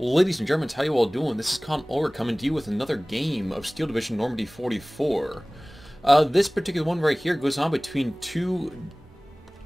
Ladies and gentlemen, how you all doing? This is Khan Ulric coming to you with another game of Steel Division Normandy 44. Uh, this particular one right here goes on between two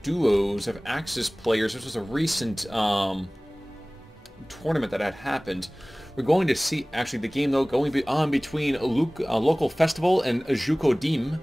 duos of Axis players. This was a recent um, tournament that had happened. We're going to see, actually, the game, though, going on between a, a local festival and Zhukodim.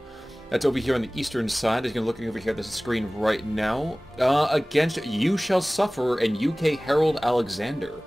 That's over here on the eastern side, as you're looking over here at the screen right now, uh, against You Shall Suffer and UK Harold Alexander.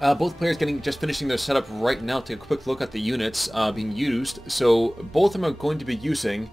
Uh, both players getting just finishing their setup right now. Take a quick look at the units uh, being used. So both of them are going to be using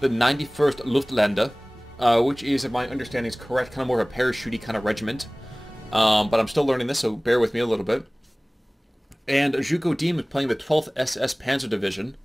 the 91st Luftlande, uh, which is, if my understanding is correct, kind of more of a parachutey kind of regiment. Um, but I'm still learning this, so bear with me a little bit. And Zhukodim is playing the 12th SS Panzer Division,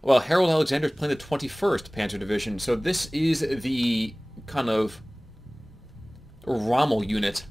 while Harold Alexander is playing the 21st Panzer Division. So this is the kind of Rommel unit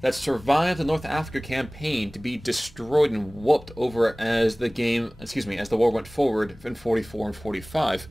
that survived the North Africa campaign to be destroyed and whooped over as the game, excuse me, as the war went forward in 44 and 45.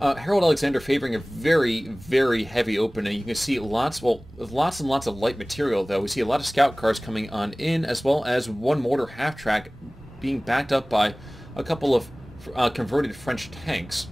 Uh, Harold Alexander favoring a very, very heavy opening. You can see lots, well, lots and lots of light material, though. We see a lot of scout cars coming on in, as well as one mortar half-track being backed up by a couple of uh, converted French tanks.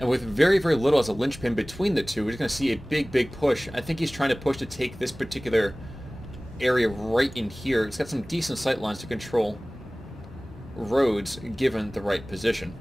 And with very, very little as a linchpin between the two, we're just going to see a big, big push. I think he's trying to push to take this particular area right in here. It's got some decent sight lines to control roads given the right position.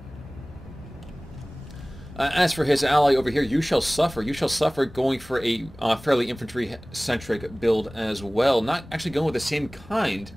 Uh, as for his ally over here, You Shall Suffer. You Shall Suffer going for a uh, fairly infantry-centric build as well. Not actually going with the same kind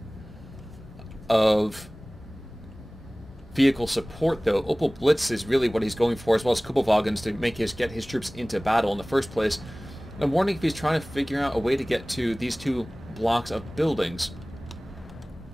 of vehicle support, though. Opel Blitz is really what he's going for, as well as Kubelwagens to make his get his troops into battle in the first place. I'm wondering if he's trying to figure out a way to get to these two blocks of buildings.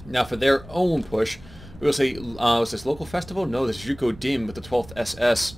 Now, for their own push, we will say, uh, was this local festival? No, this is Dim with the 12th SS.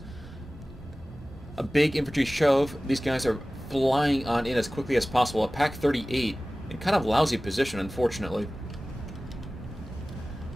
A big infantry shove. These guys are flying on in as quickly as possible. A Pak 38 in kind of lousy position, unfortunately.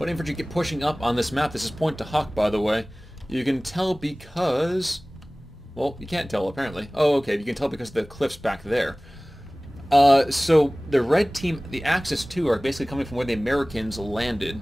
But infantry get pushing up on this map. This is Pointe du Hoc, by the way. You can tell because... Well, you can't tell, apparently. Oh, okay, you can tell because of the cliffs back there. Uh, so, the red team, the Axis 2, are basically coming from where the Americans landed.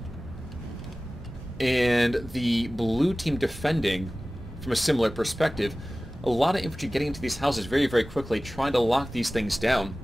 And the blue team defending from a similar perspective. A lot of infantry getting into these houses very, very quickly, trying to lock these things down.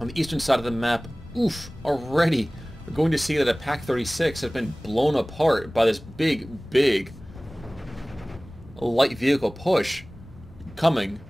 On the eastern side of the map, oof, already we're going to see that a Pak 36 has been blown apart by this big, big light vehicle push coming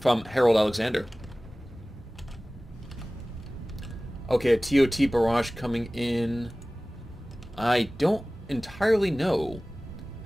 from Harold Alexander. Okay, a TOT barrage coming in. I don't entirely know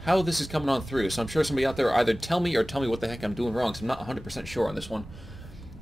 how this is coming on through, so I'm sure somebody out there either tell me or tell me what the heck I'm doing wrong, so I'm not 100% sure on this one.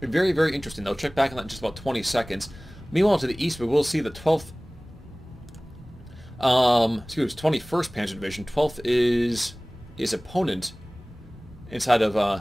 Very, very interesting, though. Check back on that in just about 20 seconds. Meanwhile, to the east, we will see the 12th um, excuse me, 21st Panzer Division. 12th is his opponent inside of uh,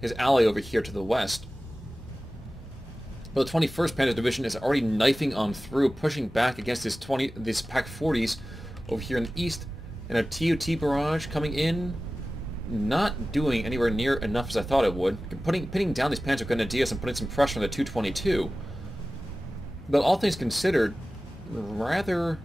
his ally over here to the west. But the 21st Panzer Division is already knifing on through, pushing back against this 20, this Pak 40s over here in the east. And a TOT barrage coming in, not doing anywhere near enough as I thought it would. Putting, pinning down these Panzer Grenadiers and putting some pressure on the 222. But all things considered, rather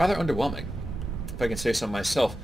rather underwhelming, if I can say so myself.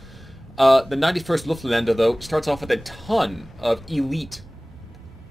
Uh, the 91st Luftlande, though, starts off with a ton of elite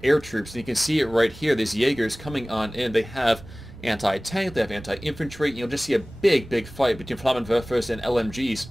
air troops. And you can see it right here. These Jaegers coming on in. They have anti-tank, they have anti-infantry. You'll just see a big, big fight between Flammenwerfers and LMGs.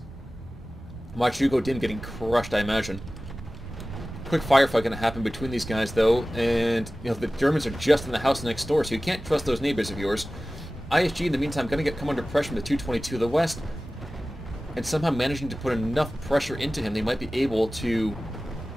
Watch Dim getting crushed, I imagine. Quick firefight going to happen between these guys, though. And, you know, the Germans are just in the house next door, so you can't trust those neighbors of yours. ISG, in the meantime, going to get come under pressure from the 222 of the west, and somehow managing to put enough pressure into him, they might be able to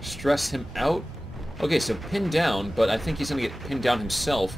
stress him out. Okay, so pinned down, but I think he's going to get pinned down himself.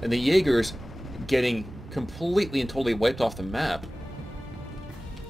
And the Jaegers getting completely and totally wiped off the map.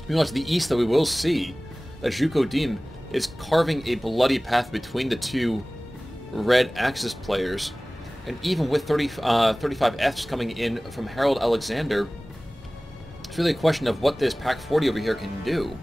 Meanwhile, to the east, though, we will see that Zhukodim is carving a bloody path between the two red Axis players and even with 30, uh, 35 Fs coming in from Harold Alexander, it's really a question of what this Pak 40 over here can do.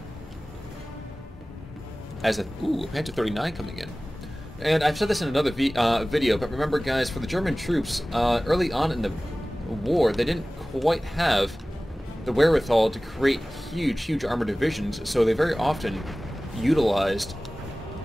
As a, ooh, a Panther 39 coming in. And I've said this in another vi uh, video, but remember guys, for the German troops, uh, early on in the war, they didn't quite have the wherewithal to create huge, huge armor divisions, so they very often utilized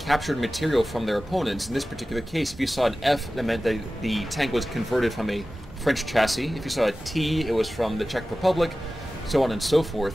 captured material from their opponents. In this particular case, if you saw an F, that meant that the tank was converted from a French chassis. If you saw a T, it was from the Czech Republic, so on and so forth.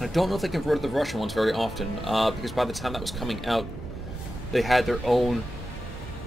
I don't know if they converted the Russian ones very often, uh, because by the time that was coming out, they had their own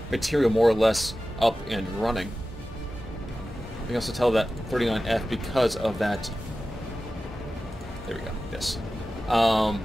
material more or less up and running. You can also tell that 39F because of that. There we go. This. Um,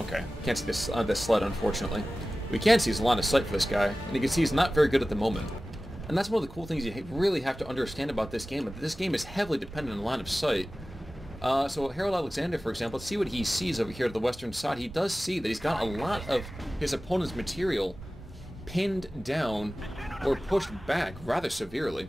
okay. Can't see this uh, this sled, unfortunately. We can see his line of sight for this guy, and you can see he's not very good at the moment. And that's one of the cool things you really have to understand about this game. But this game is heavily dependent on line of sight. Uh, so Harold Alexander, for example, let's see what he sees over here to the western side. He does see that he's got a lot of his opponent's material pinned down or pushed back rather severely.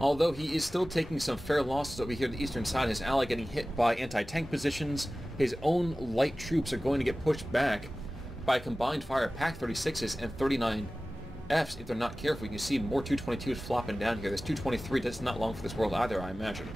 Although he is still taking some fair losses over here to the eastern side, his ally getting hit by anti-tank positions, his own light troops are going to get pushed back by combined fire PaK-36s and 39 Fs if they're not careful. You can see more 222s flopping down here. This 223 that's not long for this world either, I imagine.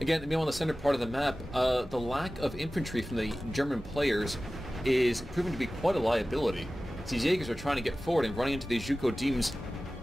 Again, maybe on the center part of the map, uh, the lack of infantry from the German players is proving to be quite a liability. These Jaegers are trying to get forward and running into these Juko Deem's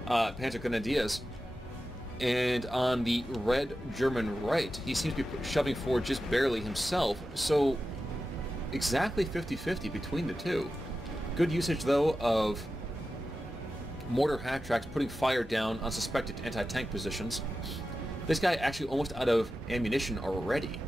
uh, Panzergrenadiers. And on the red German right, he seems to be shoving forward just barely himself. So exactly 50-50 between the two. Good usage, though, of mortar half-tracks putting fire down on suspected anti-tank positions. This guy actually almost out of ammunition already.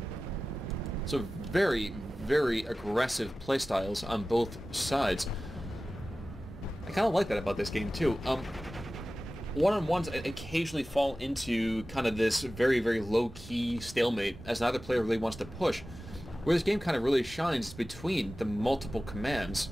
So very, very aggressive playstyles on both sides. I kind of like that about this game, too. Um, one-on-ones occasionally fall into kind of this very, very low-key stalemate as neither player really wants to push. Where this game kind of really shines is between the multiple commands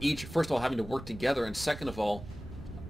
each, first of all, having to work together, and second of all,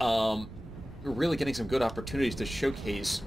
um, really getting some good opportunities to showcase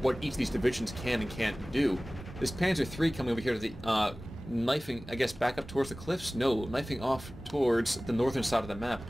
what each of these divisions can and can't do. This Panzer III coming over here to the, uh, knifing, I guess, back up towards the cliffs? No, knifing off towards the northern side of the map.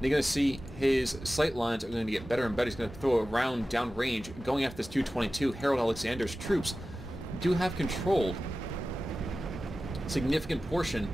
You're going to see his sight lines are going to get better and better. He's going to throw a round downrange, going after this 222. Harold Alexander's troops do have control significant portion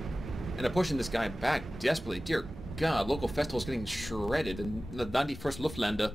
and are pushing this guy back desperately. Dear God, local festival is getting shredded, and the 91st Luftlande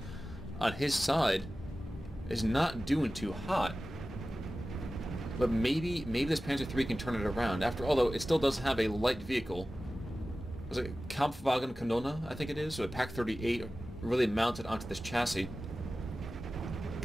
on his side is not doing too hot. But maybe maybe this Panzer III can turn it around. After all, though, it still does have a light vehicle. Was it Kampfwagen Kanone, I think it is? So a PaK-38 really mounted onto this chassis.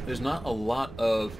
There's not a lot of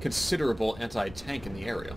considerable anti-tank in the area.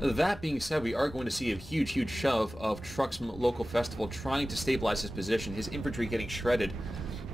That being said, we are going to see a huge, huge shove of trucks from local festival trying to stabilize his position, his infantry getting shredded.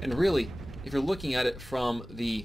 And really, if you're looking at it from the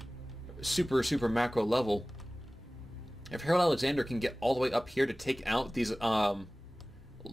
super, super macro level, if Harold Alexander can get all the way up here to take out these, um,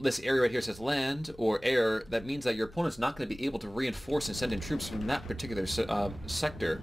this area right here says land or air, that means that your opponent's not going to be able to reinforce and send in troops from that particular uh, sector,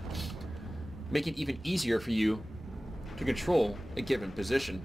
making it even easier for you to control a given position.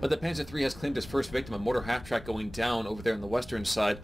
But the Panzer III has claimed his first victim, a mortar half-track going down over there on the western side.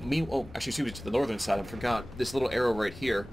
Meanwhile, oh, actually, excuse me, to the northern side, I forgot. This little arrow right here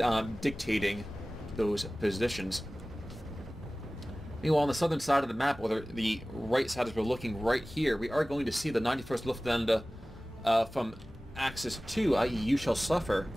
um, dictating those positions. Meanwhile, on the southern side of the map, or the right side as we're looking right here, we are going to see the 91st Luftlande uh, from Axis 2, i.e. You Shall Suffer,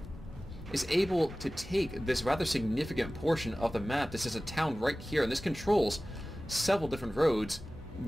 is able to take this rather significant portion of the map. This is a town right here, and this controls several different roads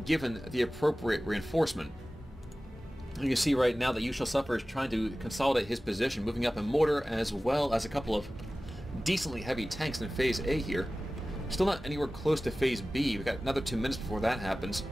given the appropriate reinforcement. You can see right now that You Shall Suffer is trying to consolidate his position, moving up a mortar as well as a couple of decently heavy tanks in Phase A here. Still not anywhere close to Phase B. We've got another two minutes before that happens.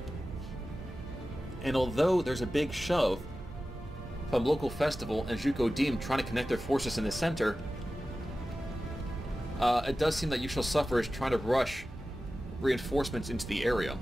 And although there's a big shove from local festival and Juko Deem trying to connect their forces in the center, uh, it does seem that You Shall Suffer is trying to rush reinforcements into the area.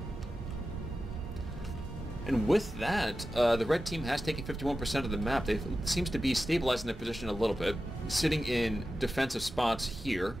And with that, uh, the red team has taken 51% of the map. They seems to be stabilizing their position a little bit, sitting in defensive spots here.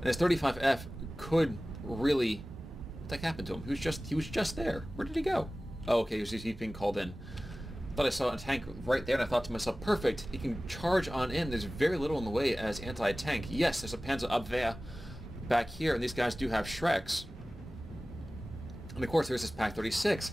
And this 35F could really... What the heck happened to him? He was just he was just there. Where did he go? Oh, okay, he's, he's being called in. Thought I saw a tank right there, and I thought to myself, perfect, he can charge on in. There's very little in the way as anti-tank. Yes, there's a Panzer Abwehr back here, and these guys do have Schrecks. And of course, there's this Pak-36.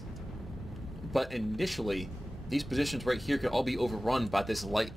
But initially, these positions right here could all be overrun by this light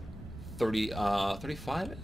30, uh, 35?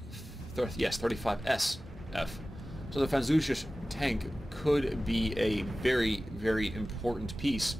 30, yes, 35S F. So the Französische tank could be a very, very important piece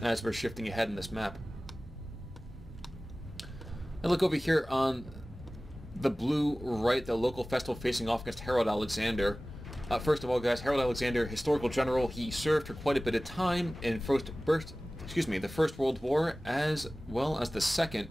as we're shifting ahead in this map. And look over here on the blue right, the local festival facing off against Harold Alexander. Uh, first of all, guys, Harold Alexander, historical general, he served for quite a bit of time in first, first, excuse me, the First World War as well as the Second.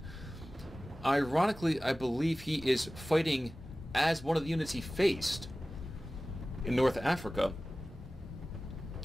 Ironically, I believe he is fighting as one of the units he faced in North Africa.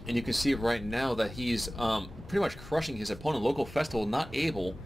And you can see right now that he's um, pretty much crushing his opponent, local festival, not able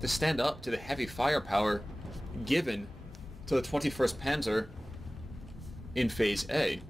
to stand up to the heavy firepower given to the 21st Panzer in Phase A.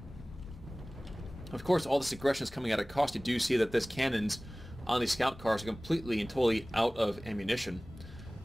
Of course, all this aggression is coming at a cost. You do see that this cannons on these scout cars are completely and totally out of ammunition.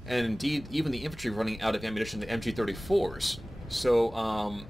And indeed, even the infantry running out of ammunition, the MG34s. So, um,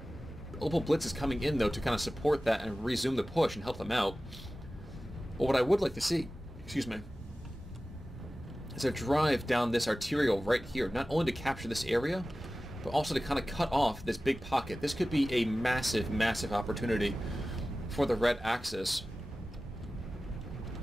Opel Blitz is coming in, though, to kind of support that and resume the push and help them out. But what I would like to see, excuse me, is a drive down this arterial right here, not only to capture this area, but also to kind of cut off this big pocket. This could be a massive, massive opportunity for the Red Axis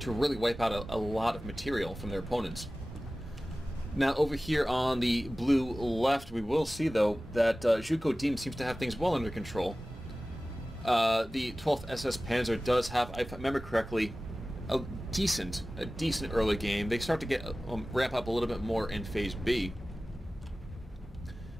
to really wipe out a, a lot of material from their opponents. Now over here on the blue left, we will see though that uh, Dim seems to have things well under control. Uh, the 12th SS Panzer does have, if I remember correctly, a decent, a decent early game. They start to get um, ramp up a little bit more in Phase B.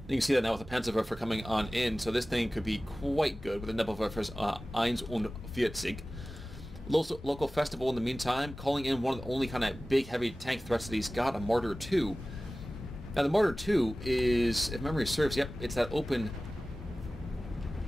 You can see that now with the Panzerwerfer coming on in, so this thing could be quite good with the Nebelwerfer's uh, 41. Local, local festival in the meantime, calling in one of the only kind of big heavy tank threats that he's got, a Marder 2. Now the Marder 2 is, if memory serves, yep, it's that open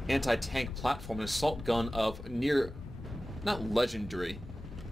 anti-tank platform, an assault gun of near, not legendary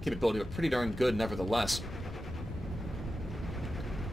capability, but pretty darn good nevertheless.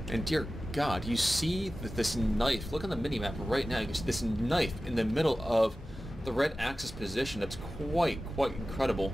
And dear God, you see this knife, look on the mini-map right now, you see this knife in the middle of the red axis position, that's quite, quite incredible.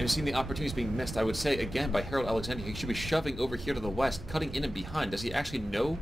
And you've the opportunities being missed, I would say, again, by Harold Alexander. He should be shoving over here to the west, cutting in and behind. Does he actually know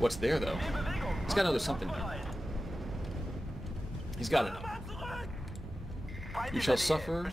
what's there, though? He's got to know there's something there. He's got to know. You shall suffer.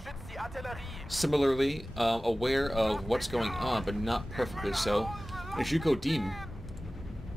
Similarly, uh, aware of what's going on, but not perfectly so. As Juko Dim,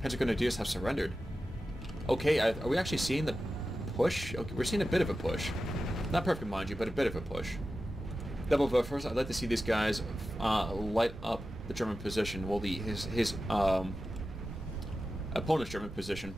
Panzer Grenadiers have surrendered. Okay, are we actually seeing the push? Okay, we're seeing a bit of a push. Not perfect, mind you, but a bit of a push. Double first, I'd like to see these guys uh, light up the German position. Well, the his his um, opponent's German position.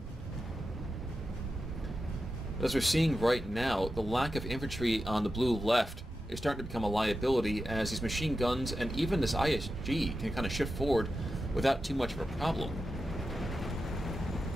As we're seeing right now, the lack of infantry on the blue left is starting to become a liability as these machine guns and even this ISG can kind of shift forward without too much of a problem.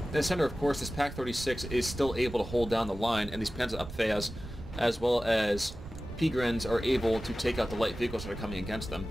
In the center, of course, this Pak-36 is still able to hold down the line, and these Panzer Abwehrs, as well as P-Grens, are able to take out the light vehicles that are coming against them.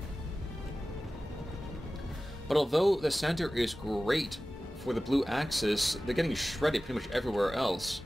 But although the center is great for the blue axis, they're getting shredded pretty much everywhere else.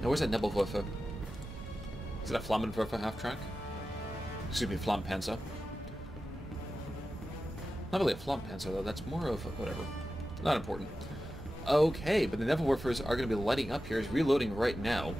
Now, where's that Nebelwerfer? Is a Flammenwerfer half-track? Excuse me, Flammenpanzer. Not really a Flammenpanzer, though. That's more of a... whatever. Not important. Okay, but the Nebelwerfers are going to be lighting up here. He's reloading right now.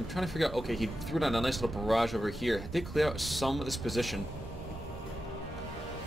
I'm trying to figure out... Okay, he threw down a nice little barrage over here. Did clear out some of this position.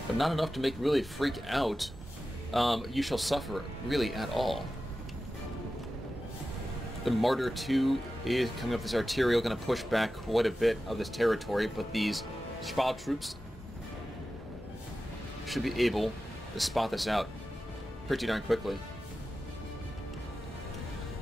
But not enough to make really freak out um, You Shall Suffer, really, at all. The Marder 2 is coming up this arterial, going to push back quite a bit of this territory, but these Schwab troops should be able to spot this out pretty darn quickly.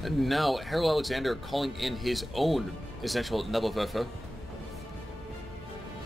And now, Harold Alexander calling in his own essential Nebelwerfer.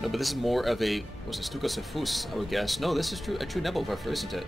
No, but this is more of a, was it Stuka I would guess. No, this is true, a true Nebelwerfer, isn't it?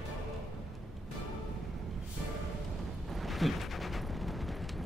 Hmm.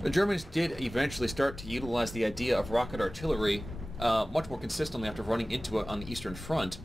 The Germans did eventually start to utilize the idea of rocket artillery uh, much more consistently after running into it on the Eastern Front,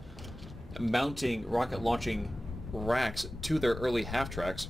mounting rocket launching racks to their early half-tracks.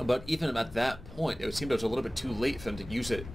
But even at that point, it seemed it was a little bit too late for them to use it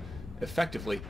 effectively.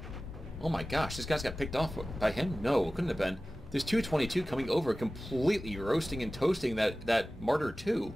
Oh my gosh, this guy's got picked off by him? No, couldn't have been. There's 222 coming over, completely roasting and toasting that, that Marder 2.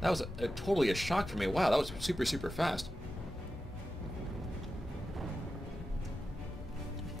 That was a, a, totally a shock for me. Wow, that was super, super fast.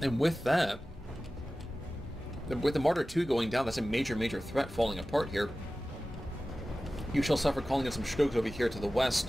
And with that, with the Marder 2 going down, that's a major, major threat falling apart here. You shall suffer calling in some Strogs over here to the west,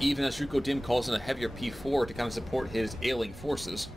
even as Shuko Dim calls in a heavier P4 to kind of support his ailing forces.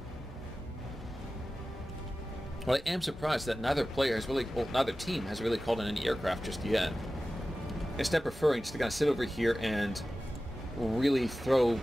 Well, I am surprised that neither player has really, well, neither team has really called in any aircraft just yet. Instead preferring just to kind of sit over here and really throw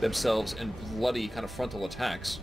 themselves in bloody kind of frontal attacks.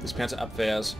These Panzerabwehrs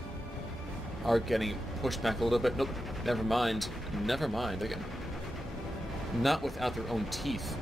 are getting pushed back a little bit. Nope, never mind. Never mind. Again, not without their own teeth.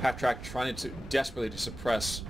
Half-track trying to desperately to suppress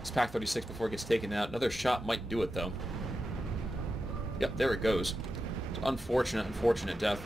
this Pak-36 before it gets taken out. Another shot might do it, though. Yep, there it goes. It's Unfortunate, unfortunate death.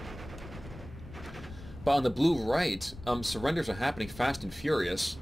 But on the blue right, um, surrenders are happening fast and furious.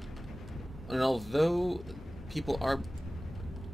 And although people are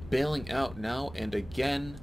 bailing out now and again.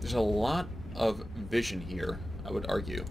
There's a lot of vision here, I would argue,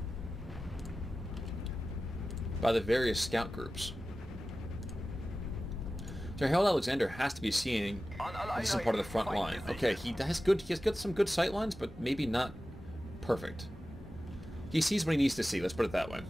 by the various scout groups. So Harold Alexander has to be seeing some part of the front line. Okay, he has good. He has got some good sight lines, but maybe not perfect. He sees what he needs to see. Let's put it that way.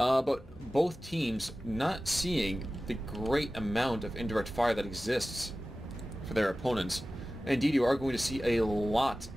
Uh, but both teams not seeing the great amount of indirect fire that exists for their opponents. Indeed, you are going to see a lot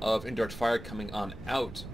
of indirect fire coming on out.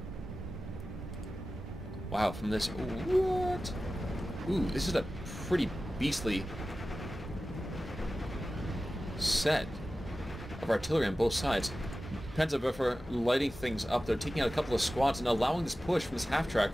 Wow, from this... What? Ooh, this is a pretty beastly set of artillery on both sides. Panzerwerfer lighting things up. They're taking out a couple of squads and allowing this push from this half-track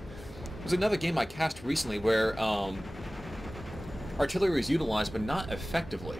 there's another game I cast recently where um, artillery was utilized, but not effectively.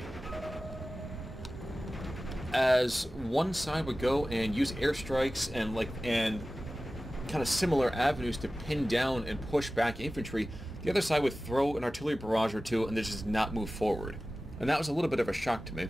As one side would go and use airstrikes and like and kind of similar avenues to pin down and push back infantry, the other side would throw an artillery barrage or two and they just not move forward. And that was a little bit of a shock to me.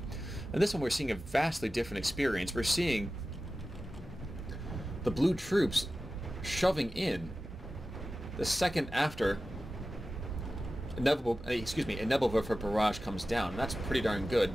And this one we're seeing a vastly different experience. We're seeing the blue troops shoving in the second after inevitable, uh, excuse me, Nebelwerfer barrage comes down. That's pretty darn good.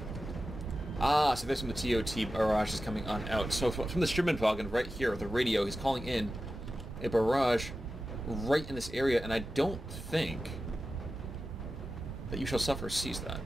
Ah, so this from the TOT barrage is coming on out. So from the Sturmwagen right here, the radio, he's calling in a barrage right in this area, and I don't think that You Shall Suffer sees that.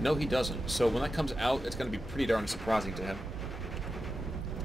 No, he doesn't. So when that comes out, it's going to be pretty darn surprising to him.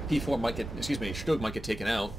P4 might get, excuse me, Strug might get taken out.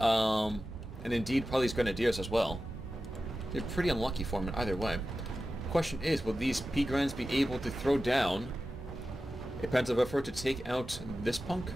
Um, and indeed probably his grenadiers as well. They're pretty unlucky for him either way. Question is, will these P-Grens be able to throw down a Panzerwerfer to take out this punk?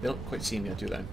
They don't quite see him yet, do they?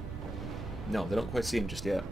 No, they don't quite see him just yet.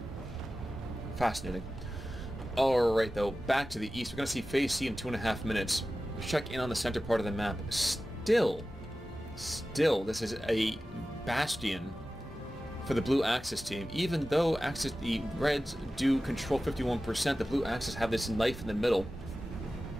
Fascinating. Alright though, back to the east. We're going to see Phase C in two and a half minutes. check in on the center part of the map. Still, still, this is a bastion for the Blue Axis team. Even though Axis, the Reds do control 51%, the Blue Axis have this knife in the middle,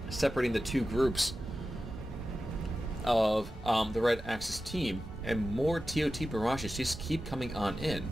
separating the two groups of um, the Red Axis team. And more TOT barrages just keep coming on in.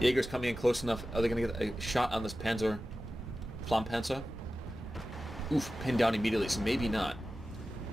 Jaeger's coming in close enough. Are they going to get a shot on this Panzer? Flammpanzer? Oof, pinned down immediately, so maybe not.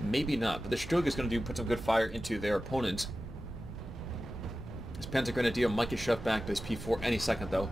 Maybe not, but the Strug is going to do put some good fire into their opponent. This Panzer Grenadier might get shoved back by his P4 any second, though.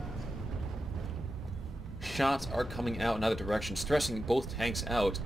Shots are coming out in other directions, stressing both tanks out.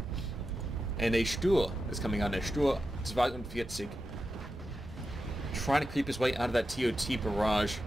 And a Stur is coming on. A StuH 42, trying to creep his way out of that TOT barrage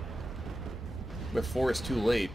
before it's too late.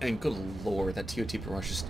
And good lord, that TOT barrage is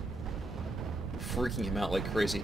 freaking him out like crazy.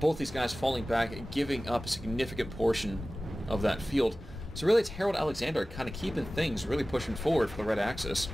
Both these guys falling back and giving up a significant portion of that field. So really it's Harold Alexander kind of keeping things really pushing forward for the red axis.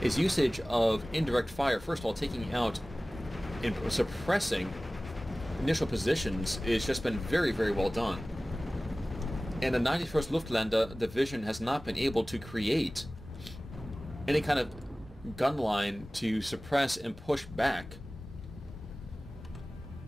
His usage of indirect fire, first of all, taking out and suppressing initial positions has just been very, very well done. And the 91st Luftlande division has not been able to create any kind of gun line to suppress and push back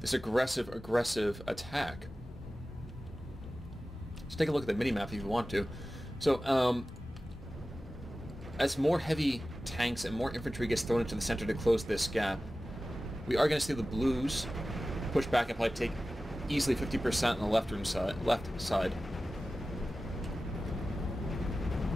this aggressive, aggressive attack. Let's take a look at the mini-map if you want to. So, um, as more heavy tanks and more infantry gets thrown into the center to close this gap, we are going to see the blues push back and probably take easily 50% on the left side. Left side.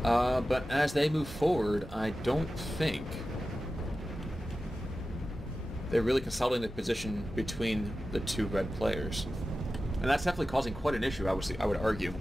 Uh, but as they move forward, I don't think they're really consolidating the position between the two red players. And that's definitely causing quite an issue, I would, I would argue.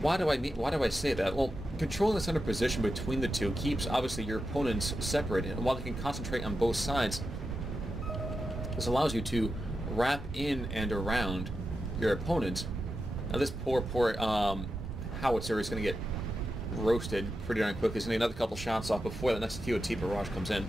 Why do I mean, why do I say that? Well, controlling the center position between the two keeps obviously your opponents separate, and while they can concentrate on both sides, this allows you to wrap in and around your opponent. Now this poor, poor um, howitzer is going to get roasted pretty darn quickly. He's going to get another couple shots off before the next TOT barrage comes in.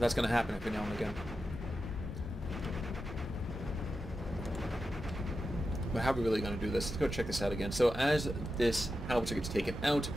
That's going to happen every now and again. But how are we really going to do this? Let's go check this out again. So as this howitzer gets taken out,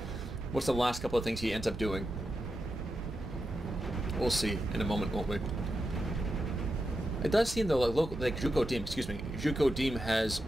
what's the last couple of things he ends up doing? We'll see in a moment, won't we? It does seem though like local like Juko Deem, excuse me, Juko Deem has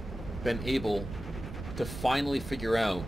been able to finally figure out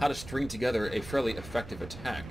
how to string together a fairly effective attack.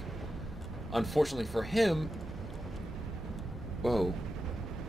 Unfortunately for him, whoa,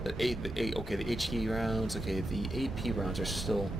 the eight, the eight, okay, the HE rounds, okay, the AP rounds are still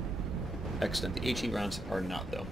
excellent. The HE rounds are not though.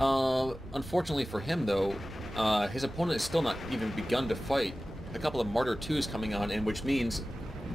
Uh, unfortunately for him though, uh, his opponent has still not even begun to fight. A couple of Marder 2s coming on in, which means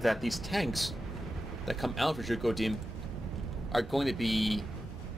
that these tanks that come out for Jukodim are going to be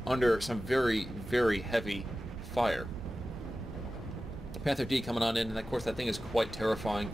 under some very, very heavy fire. Panther D coming on in, and of course that thing is quite terrifying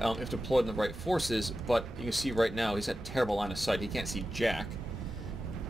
um, if deployed in the right forces, but you can see right now he's at terrible line of sight. He can't see Jack.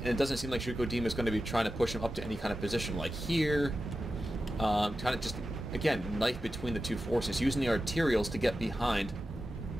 And it doesn't seem like Jukodim is going to be trying to push him up to any kind of position like here. Um, kind of just Again, knife between the two forces, using the arterials to get behind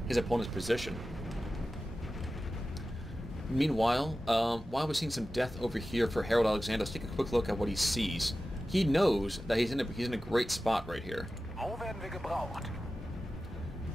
his opponent's position. Meanwhile, um, while we're seeing some death over here for Harold Alexander, let's take a quick look at what he sees. He knows that he's in a, he's in a great spot right here.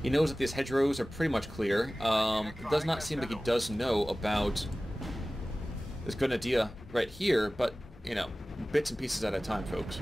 He knows that these hedgerows are pretty much clear. Um, it does not seem like he does know about this Grenadier right here, but, you know, bits and pieces at a time, folks.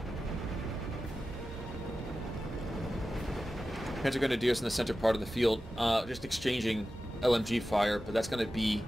Panzer Grenadiers in the center part of the field, uh, just exchanging LMG fire, but that's going to be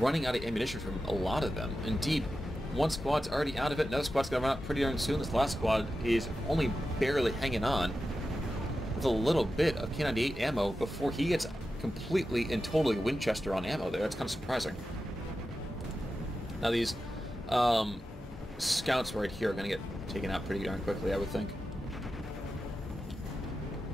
running out of ammunition from a lot of them. Indeed, one squad's already out of it, another squad's going to run out pretty darn soon. This last squad is only barely hanging on with a little bit of K98 ammo before he gets completely and totally Winchester on ammo there. That's kind of surprising. Now these um, scouts right here are going to get taken out pretty darn quickly, I would think.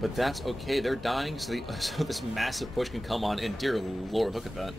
But that's okay. They're dying, so, the, so this massive push can come on. And dear lord, look at that.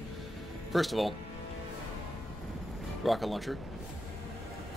First of all, rocket launcher,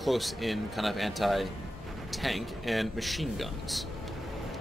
close in kind of anti-tank, and machine guns.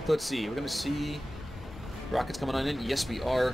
Let's see. We're going to see rockets coming on in. Yes, we are.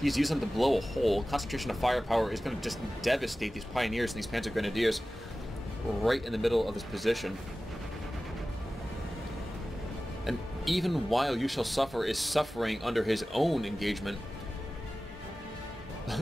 He's using them to blow a hole. Concentration of firepower is going to just devastate these pioneers and these Panzer Grenadiers right in the middle of this position. And even while You Shall Suffer is suffering under his own engagement,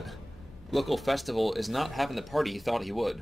local festival is not having the party he thought he would.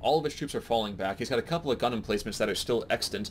All of his troops are falling back. He's got a couple of gun emplacements that are still extant.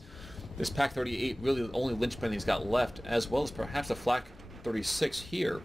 This Pak 38 really the only linchpin he's got left, as well as perhaps the Flak 36 here.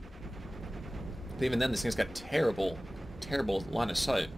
But even then, this thing's got terrible, terrible line of sight.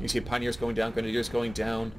You see Pioneers going down, Grenadiers going down.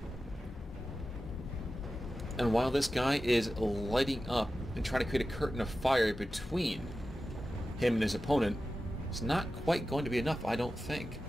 And while this guy is lighting up and trying to create a curtain of fire between him and his opponent, it's not quite going to be enough, I don't think.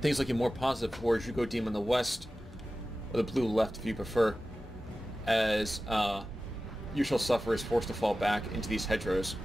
Things looking more positive for Jugo Team in the west, or the blue left if you prefer, as uh, You Shall Suffer is forced to fall back into these hedgerows.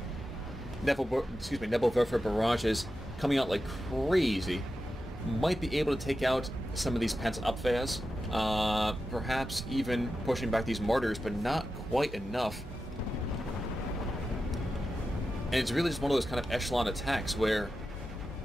Neville, excuse me, Neville Nebelwerfer barrages coming out like crazy. Might be able to take out some of these Panzerabwehrs. Uh, perhaps even pushing back these mortars, but not quite enough. And it's really just one of those kind of echelon attacks where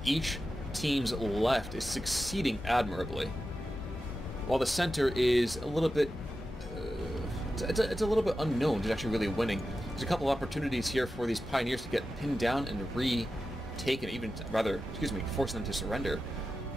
each team's left is succeeding admirably, while the center is a little bit uh, it's, a, it's a little bit unknown to actually really winning. There's a couple of opportunities here for these pioneers to get pinned down and retaken, even rather, excuse me, forcing them to surrender.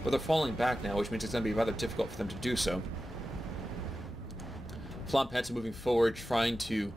But they're falling back now, which means it's going to be rather difficult for them to do so. Flammpanzer moving forward, trying to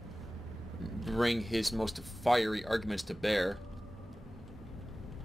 bring his most fiery arguments to bear.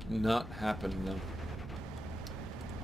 Not happening though.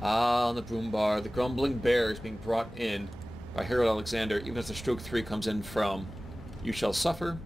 Ah, on the Brummbär, the grumbling bear is being brought in by Harold Alexander, even as the stroke 3 comes in from You Shall Suffer.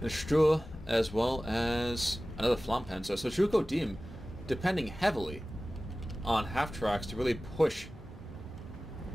The Struhe, as well as another Flammpanzer. So Schuko Dim depending heavily on half-tracks to really push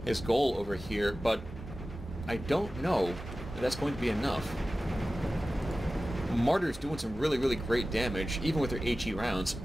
his goal over here, but I don't know if that's going to be enough. Marder's doing some really, really great damage, even with their HE rounds.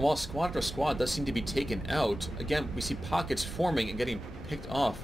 And while squad after squad does seem to be taken out, again, we see pockets forming and getting picked off.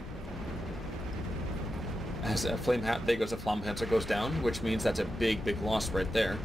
As a flame hat, there goes the Flammpanzer goes down, which means that's a big, big loss right there.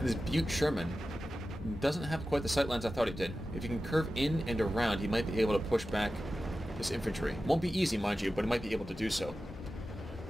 This Butte Sherman doesn't have quite the sightlines I thought he did. If he can curve in and around, he might be able to push back this infantry. Won't be easy, mind you, but he might be able to do so.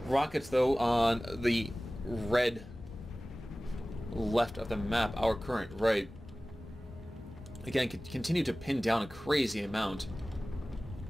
Rockets, though, on the red left of the map, our current right, again, continue to pin down a crazy amount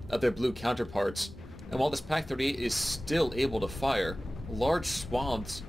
of their blue counterparts. And while this Pak-38 is still able to fire, large swaths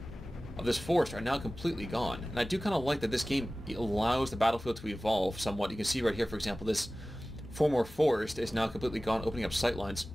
of this forest are now completely gone. And I do kind of like that this game allows the battlefield to evolve somewhat. You can see right here, for example, this former forest is now completely gone, opening up sightlines.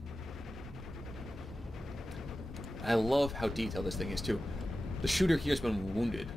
I love how detailed this thing is, too. The shooter here has been wounded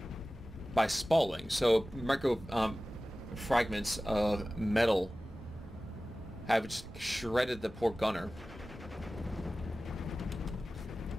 by spalling. So micro um, fragments of metal have just shredded the poor gunner.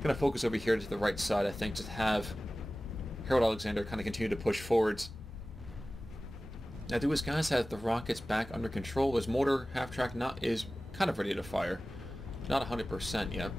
Gonna focus over here to the right side, I think, to have Harold Alexander kind of continue to push forwards. Now, do his guys have the rockets back under control? His mortar half-track not is kind of ready to fire. Not 100% yet.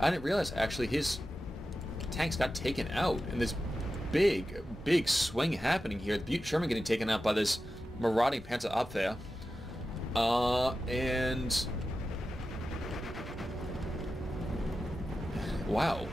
I didn't realize, actually, his tanks got taken out in this big, big swing happening here. Butte Sherman getting taken out by this marauding Panzerabwehr. Uh, and... Wow.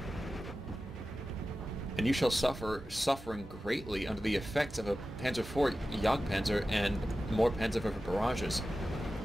And you shall suffer, suffering greatly under the effects of a Panzer IV Jagdpanzer and more Panzerwerfer barrages.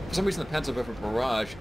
For some reason the Panzerwerfer barrage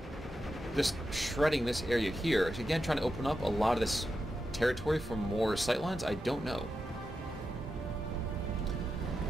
just shredding this area here. Again, trying to open up a lot of this territory for more sightlines? I don't know.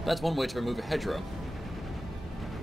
That's one way to remove a hedgerow.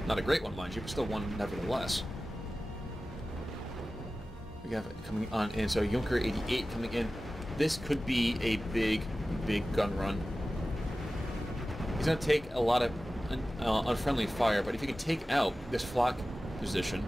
Not a great one, mind you, but still one nevertheless. We have it coming on in, so Junker 88 coming in. This could be a big, big gun run. He's going to take a lot of un uh, unfriendly fire, but if he can take out this flock position,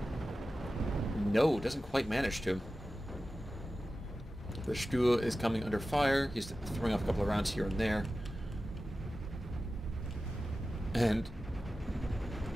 no, doesn't quite manage to. The Struhe is coming under fire. He's throwing off a couple of rounds here and there. And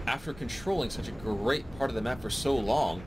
after controlling such a great part of the map for so long,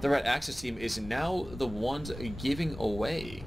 the Red Axis team is now the ones giving away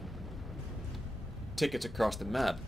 tickets across the map.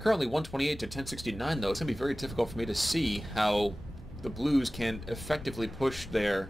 Currently 128 to 1069 though, it's going to be very difficult for me to see how the Blues can effectively push their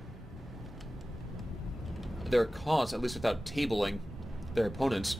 their cause, at least without tabling their opponents.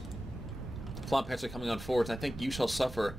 Flammpanzer coming on forwards, I think You Shall Suffer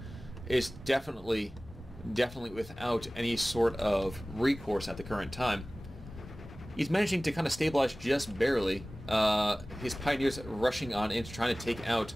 is definitely definitely without any sort of recourse at the current time. He's managing to kind of stabilize just barely. Uh, his Pioneers rushing on in, trying to take out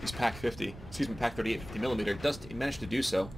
his Pak 50, excuse me, Pak 38 50 millimeter. Does manage to do so?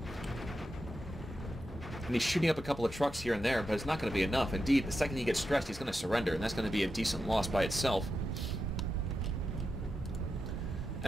And he's shooting up a couple of trucks here and there, but it's not going to be enough. Indeed, the second he gets stressed, he's going to surrender, and that's going to be a decent loss by itself.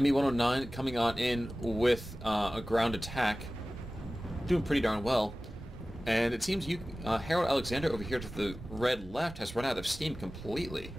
ME-109 coming on in with uh, a ground attack doing pretty darn well. And it seems you, uh, Harold Alexander over here to the red left has run out of steam completely.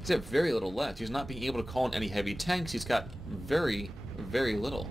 He's got very little left. He's not being able to call in any heavy tanks. He's got very, very little.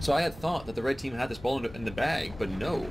So I had thought that the red team had this ball in the bag, but no.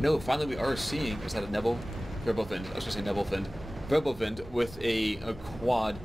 No, finally we are seeing, is that a Nebel? Wirbelwind. I was going to say Nebelwind. Wirbelwind with a, a quad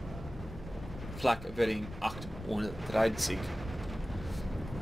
flak vetting 830. Uh,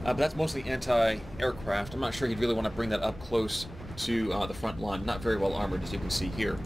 but that's mostly anti-aircraft. I'm not sure he'd really want to bring that up close to uh, the front line. Not very well armored, as you can see here.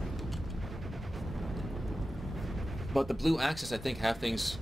But the blue axis, I think, have things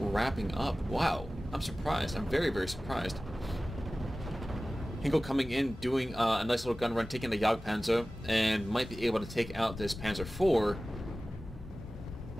wrapping up. Wow, I'm surprised. I'm very, very surprised. Heinkel coming in, doing uh, a nice little gun run, taking the Jagdpanzer, and might be able to take out this Panzer IV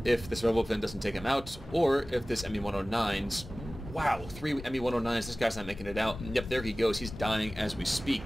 if this Rebel doesn't take him out, or if this Me-109's Wow, three Me-109s. This guy's not making it out. Yep, there he goes. He's dying as we speak.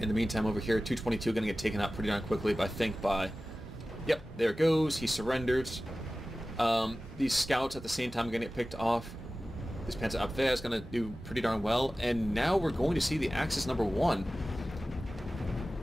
In the meantime, over here, 222 going to get taken out pretty darn quickly, I think by... Yep, there it goes. He surrenders. Um, these scouts at the same time are going to get picked off. This Panzer up there is going to do pretty darn well. And now we're going to see the Axis number one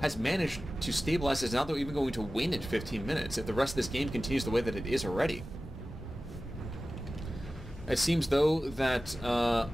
has managed to stabilize this. Now they're even going to win in 15 minutes if the rest of this game continues the way that it is already. It seems, though, that uh,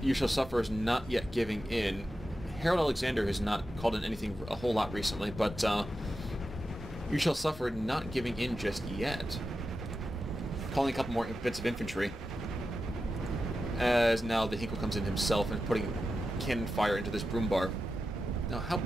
You Shall Suffer is not yet giving in. Harold Alexander has not called in anything a whole lot recently, but uh, You Shall Suffer not giving in just yet. Calling a couple more bits of infantry. As now the Heinkel comes in himself and putting cannon fire into this Brummbär. Now, how...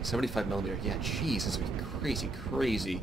75 millimeter. Yeah, jeez, this is crazy, crazy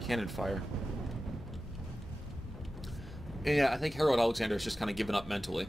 cannon fire. Yeah, I think Harold Alexander is just kind of given up mentally.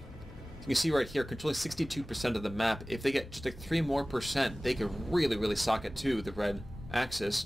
You can see right here, controlling 62% of the map. If they get just like 3 more percent, they could really, really sock it to the red axis.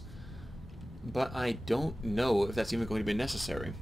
But I don't know if that's even going to be necessary.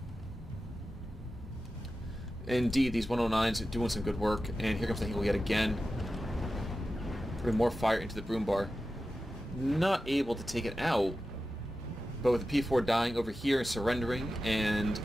Indeed, these 109s are doing some good work, and here comes the Heinkel yet again. Putting more fire into the Brummbär. Not able to take it out, but with the P4 dying over here and surrendering, and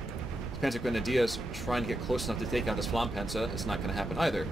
Panzer Grenadiers trying to get close enough to take out this Flammpanzer, it's not going to happen either.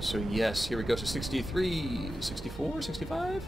So yes, here we go. So 63, 64, 65?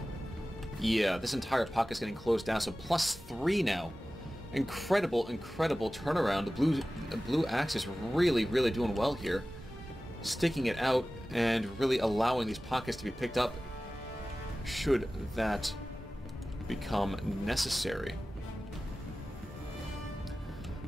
Yeah, this entire pocket's getting closed down, so plus three now. Incredible, incredible turnaround. The blue, blue axis really, really doing well here. Sticking it out and really allowing these pockets to be picked up should that become necessary.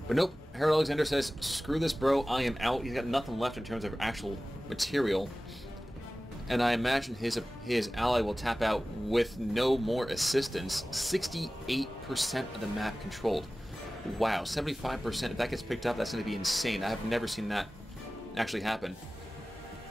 But nope, Harold Alexander says, screw this bro, I am out. He's got nothing left in terms of actual material. And I imagine his his ally will tap out with no more assistance. 68% of the map controlled. Wow, 75%. If that gets picked up, that's going to be insane. I have never seen that actually happen.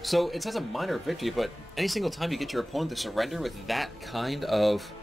So it says a minor victory, but any single time you get your opponent to surrender with that kind of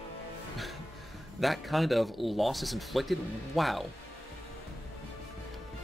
that kind of losses inflicted, wow.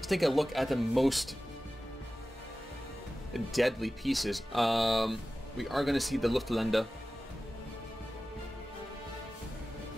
Let's take a look at the most deadly pieces. Um, we are going to see the Luftlande.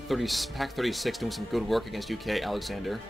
30, Pak 36 doing some good work against UK Alexander.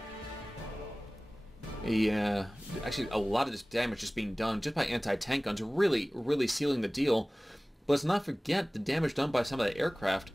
Yeah, actually a lot of this damage is being done just by anti-tank guns, really, really sealing the deal. But let's not forget the damage done by some of the aircraft.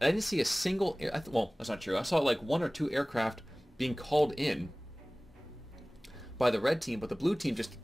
I didn't see a single, well, that's not true. I saw like one or two aircraft being called in by the red team, but the blue team just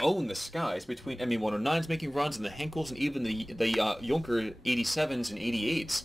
own the skies between Me-109s making runs and the Heinkels and even the, the uh, Junker 87s and 88s.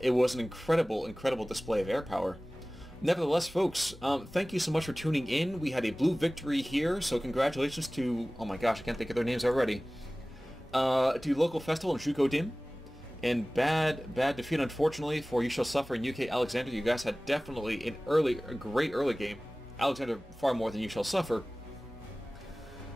It was an incredible, incredible display of air power. Nevertheless, folks, um, thank you so much for tuning in. We had a blue victory here, so congratulations to, oh my gosh, I can't think of their names already, uh, to Local Festival and Shuko Dim. And bad, bad defeat, unfortunately, for You Shall Suffer in UK Alexander. You guys had definitely an early, a great early game. Alexander far more than you shall suffer.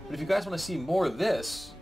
But if you guys want to see more of this,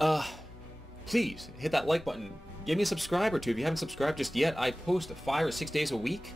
uh, please hit that like button. Give me a subscribe or two if you haven't subscribed just yet. I post five or six days a week,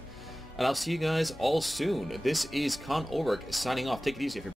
and I'll see you guys all soon. This is Khan Ulric signing off. Take it easy.